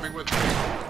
coming with me.